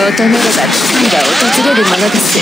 求めれば機会が訪れるものです。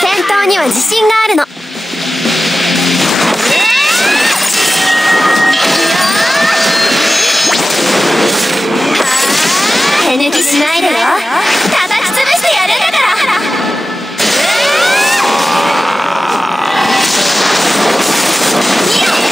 戦闘には自信があるの。手抜きしないでよ。叩き潰してやるんだから。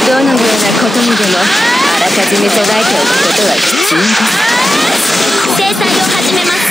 どのようなことにでもあらかじめ備えておくことは必要です制裁を始めます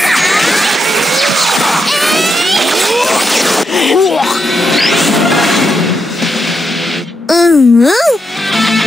うんうん。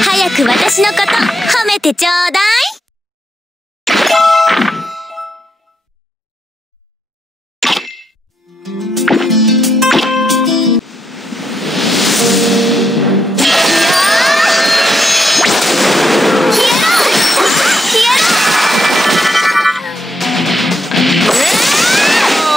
早く私のこと褒めてちょうだい。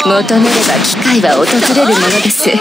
求めれば機会は訪れるものです。よ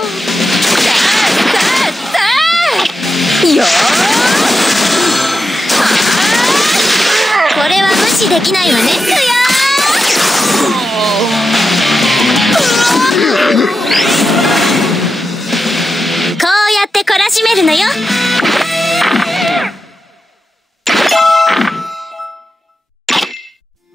これは無視できないわね。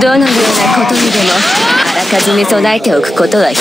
どのようなことにでもあらかじめ備えておくことは必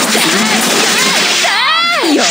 要。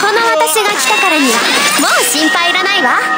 この私が来たからにはもう心配いらないわ。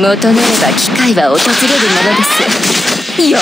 求めれば機会は訪れるものです。よ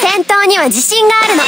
戦闘には自信があるの。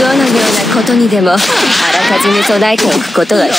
どのようなことにでもあらかじめ備えておくことは必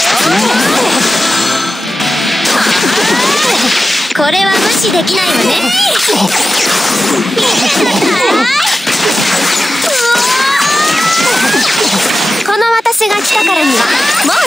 要。これは無視できないわね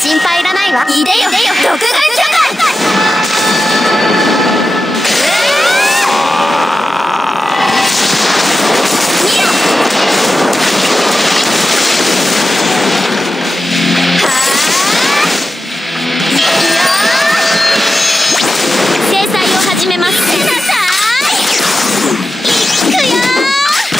心配いらないわ。いでよ。独眼巨大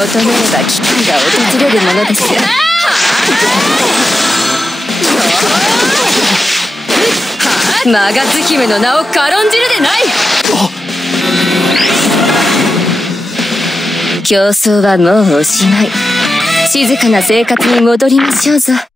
を止めれば機会が訪れるものですよ。マガツ姫の名を軽んじるでない。競争はもうおしまい。静かな生活に戻りましょうぞ。